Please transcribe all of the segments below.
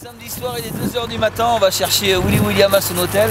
Samedi soir, il est 2h du matin, on va chercher Willy William à son hôtel.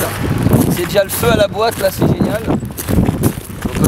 C'est déjà le feu à la boîte, là c'est génial. Donc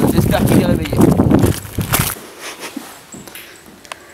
euh, j'espère qu'il est réveillé.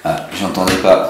Ah, j'entendais pas.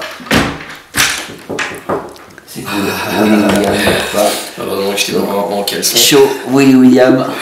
C'est cool. Willy William, pas. Ah bah non, j'étais en, en caleçon. Chaud, Willy William.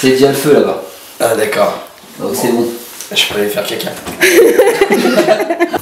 C'est déjà le feu là-bas. Ah d'accord. Donc c'est bon. Je peux aller faire caca.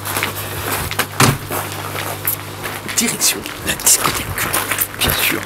Direction la discothèque. Bien sûr.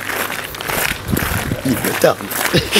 Il me tarde.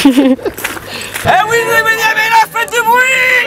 Eh William est là, faites du bruit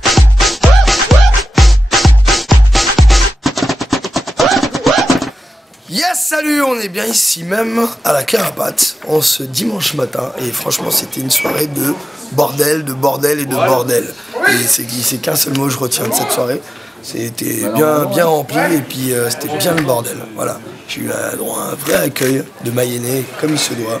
est bien ici même à la Carapate en ce dimanche matin et franchement c'était une soirée de bordel, de bordel et de bordel. Et c'est c'est qu'un seul mot que je retiens de cette soirée. C'était bien, bien rempli et puis euh, c'était bien le bordel. Voilà. J'ai eu droit à un vrai accueil de Mayennais comme il se doit.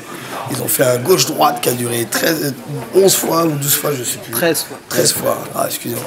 Ils ont fait un gauche-droite qui a duré 13, 11 fois ou 12 fois, je sais plus. 13 fois. 13 fois. Ah, excusez-moi.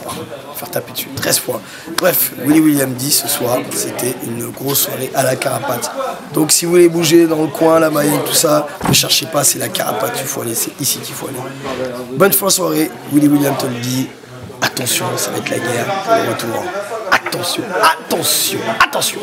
Faire taper dessus. 13 fois. Bref, Willy William dit ce soir, c'était une grosse soirée à la carapate. Donc si vous voulez bouger dans le coin, la Mayenne, tout ça, ne cherchez pas, c'est la carapate qu'il faut aller, c'est ici qu'il faut aller. Bonne fin de soirée, Willy William te le dit. Attention, ça va être la guerre pour le retour. Attention, attention, attention.